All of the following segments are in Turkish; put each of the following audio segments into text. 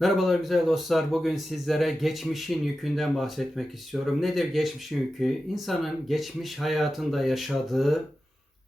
Merhabalar güzel dostlar. Bugün sizlere geçmişin yükünden bahsetmek istiyorum. Nedir geçmişin yükü? İnsanın geçmiş hayatında yaşadığı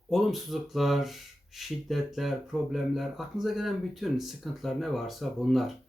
olumsuzluklar, şiddetler, problemler, aklınıza gelen bütün sıkıntılar ne varsa bunlar.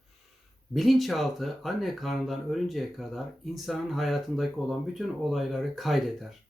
Bilinçaltı anne karnından ölünceye kadar insanın hayatındaki olan bütün olayları kaydeder.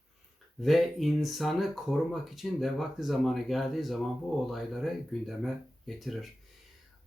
Ve insanı korumak için de vakti zamanı geldiği zaman bu olayları gündeme getirir.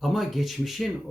Ama geçmişin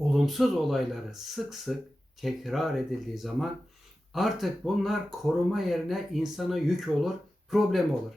olumsuz olayları sık sık tekrar edildiği zaman artık bunlar koruma yerine insana yük olur, problem olur.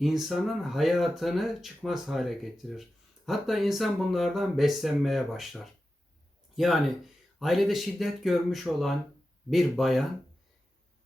İnsanın hayatını çıkmaz hale getirir. Hatta insan bunlardan beslenmeye başlar. Yani ailede şiddet görmüş olan bir bayan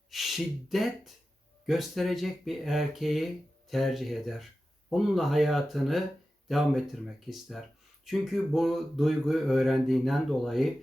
şiddet gösterecek bir erkeği tercih eder. Onunla hayatını devam ettirmek ister. Çünkü bu duyguyu öğrendiğinden dolayı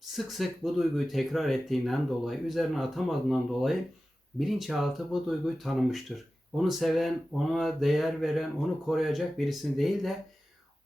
sık sık bu duyguyu tekrar ettiğinden dolayı, üzerine atamadığından dolayı bilinçaltı bu duyguyu tanımıştır. Onu seven, ona değer veren, onu koruyacak birisini değil de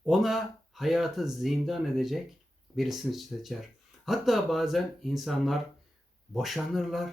ona hayatı zindan edecek birisini seçer. Hatta bazen insanlar boşanırlar.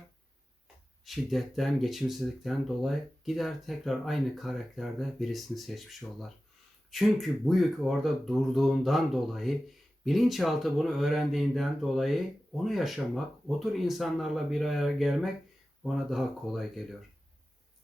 Şiddetten, geçimsizlikten dolayı gider tekrar aynı karakterde birisini seçmiş olurlar. Çünkü bu yük orada durduğundan dolayı, bilinçaltı bunu öğrendiğinden dolayı onu yaşamak, o tür insanlarla bir araya gelmek ona daha kolay geliyor.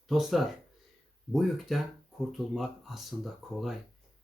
Dostlar, bu yükten kurtulmak aslında kolay.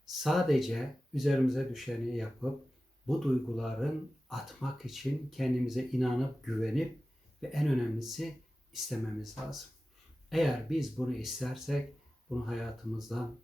Sadece üzerimize düşeni yapıp bu duyguların atmak için kendimize inanıp güvenip ve en önemlisi istememiz lazım. Eğer biz bunu istersek bunu hayatımızdan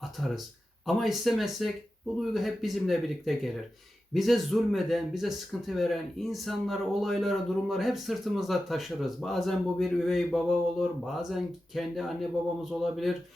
atarız. Ama istemezsek bu duygu hep bizimle birlikte gelir. Bize zulmeden, bize sıkıntı veren insanları, olayları, durumları hep sırtımızda taşırız. Bazen bu bir üvey baba olur, bazen kendi anne babamız olabilir,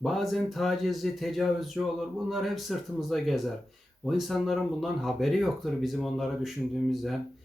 bazen tacizci, tecavüzcü olur. Bunlar hep sırtımızda gezer. O insanların bundan haberi yoktur bizim onları düşündüğümüzden.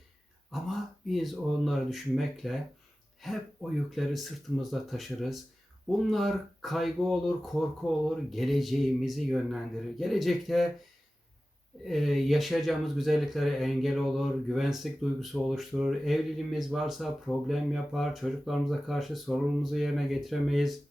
Ama biz onları düşünmekle hep o yükleri sırtımızda taşırız. Bunlar kaygı olur, korku olur, geleceğimizi yönlendirir. Gelecekte e, yaşayacağımız güzelliklere engel olur, güvensizlik duygusu oluşturur. Evliliğimiz varsa problem yapar, çocuklarımıza karşı sorumluluğumuzu yerine getiremeyiz.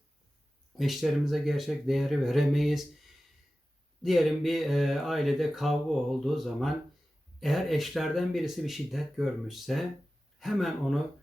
Eşlerimize gerçek değeri veremeyiz. Diyelim bir e, ailede kavga olduğu zaman eğer eşlerden birisi bir şiddet görmüşse hemen onu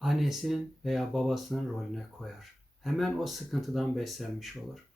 annesinin veya babasının rolüne koyar. Hemen o sıkıntıdan beslenmiş olur.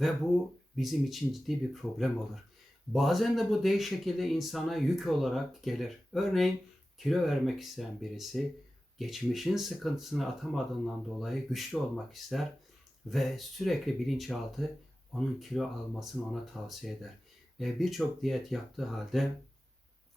Ve bu bizim için ciddi bir problem olur. Bazen de bu değişik şekilde insana yük olarak gelir. Örneğin kilo vermek isteyen birisi geçmişin sıkıntısını atamadığından dolayı güçlü olmak ister ve sürekli bilinçaltı onun kilo almasını ona tavsiye eder. Ve birçok diyet yaptığı halde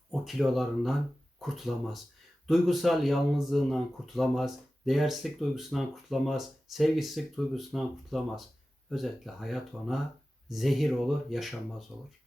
o kilolarından kurtulamaz. Duygusal yalnızlığından kurtulamaz, değersizlik duygusundan kurtulamaz, sevgisizlik duygusundan kurtulamaz. Özetle hayat ona zehir olur, yaşanmaz olur.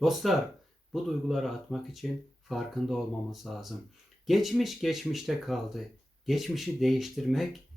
Dostlar, bu duyguları atmak için farkında olmamız lazım. Geçmiş geçmişte kaldı. Geçmişi değiştirmek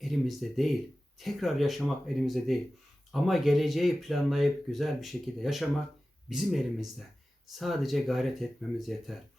elimizde değil. Tekrar yaşamak elimizde değil. Ama geleceği planlayıp güzel bir şekilde yaşamak bizim elimizde. Sadece gayret etmemiz yeter.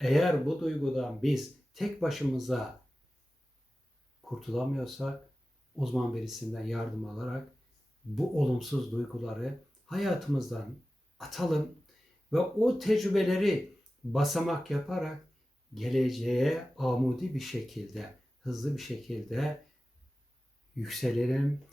Eğer bu duygudan biz tek başımıza kurtulamıyorsak uzman birisinden yardım alarak bu olumsuz duyguları hayatımızdan atalım ve o tecrübeleri basamak yaparak geleceğe amudi bir şekilde, hızlı bir şekilde yükselelim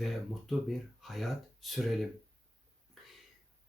ve mutlu bir hayat sürelim.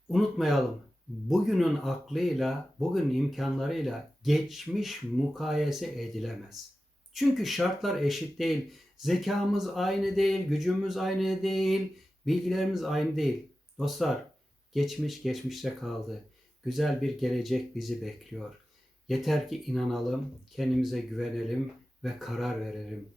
Unutmayalım, bugünün aklıyla, bugünün imkanlarıyla geçmiş mukayese edilemez. Çünkü şartlar eşit değil. Zekamız aynı değil, gücümüz aynı değil, bilgilerimiz aynı değil. Dostlar, geçmiş geçmişte kaldı. Güzel bir gelecek bizi bekliyor. Yeter ki inanalım, kendimize güvenelim ve karar verelim.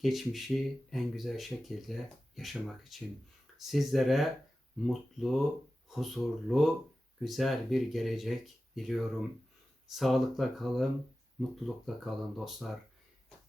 Geçmişi en güzel şekilde yaşamak için. Sizlere mutlu, huzurlu, güzel bir gelecek diliyorum. Sağlıkla kalın, mutlulukla kalın dostlar.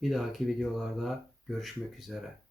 Bir dahaki videolarda görüşmek üzere.